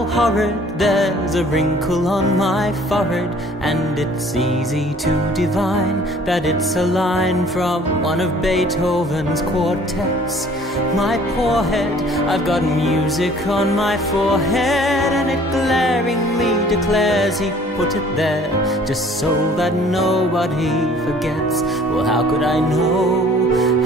How horrid, there's a wrinkle on my forehead, and it's easy to divine that it's a line from one of Beethoven's quartets. My poor head, I've got music on my forehead, and it glaringly declares he put it there just so that nobody forgets. Well, how could I know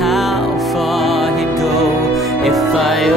how far he'd go if I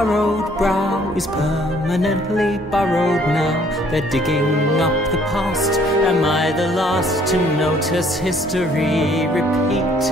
furrowed brow is permanently burrowed now. They're digging up the past. Am I the last to notice history repeat?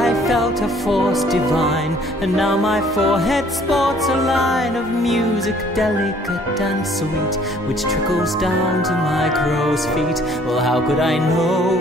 I felt a force divine, and now my forehead sports a line of music delicate and sweet, which trickles down to my crow's feet. Well, how could I know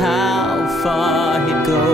how far he'd go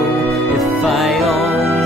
if I only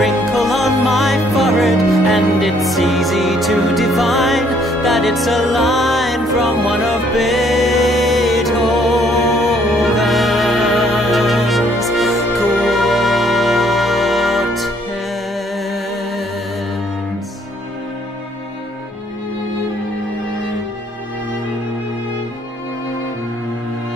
wrinkle on my forehead, and it's easy to divine that it's a line from one of Big.